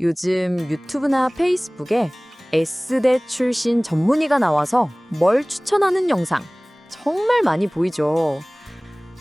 요즘 유튜브나 페이스북에 S대 출신 전문의가 나와서 뭘 추천하는 영상 정말 많이 보이죠.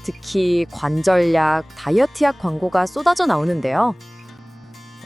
특히 관절약, 다이어트약 광고가 쏟아져 나오는데요.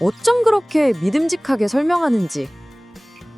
어쩜 그렇게 믿음직하게 설명하는지.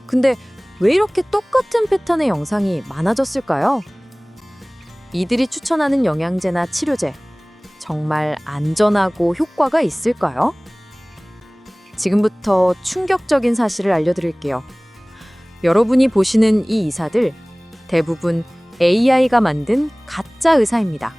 근데 왜 이렇게 똑같은 패턴의 영상이 많아졌을까요? 이들이 추천하는 영양제나 치료제, 정말 안전하고 효과가 있을까요? 지금부터 충격적인 사실을 알려드릴게요. 여러분이 보시는 이 의사들 대부분 AI가 만든 가짜 의사입니다.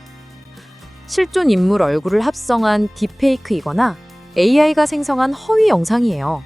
실존 인물 얼굴을 합성한 딥페이크이거나 AI가 생성한 허위 영상이에요.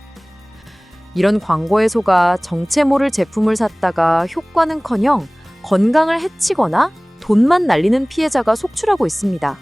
이런 광고에 속아 정체 모를 제품을 샀다가 효과는커녕 건강을 해치거나 돈만 날리는 피해자가 속출하고 있습니다.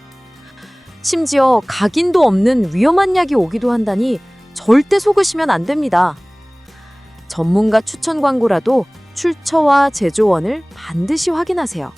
심지어 각인도 없는 위험한 약이 오기도 한다니 절대 속으시면 안 됩니다. 전문가 추천 광고라도 출처와 제조원을 반드시 확인하세요.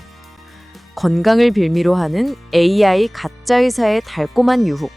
건강을 빌미로 하는 AI 가짜 의사의 달콤한 유혹.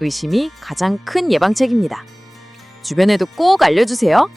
의심이 가장 큰 예방책입니다. 주변에도 꼭 알려주세요.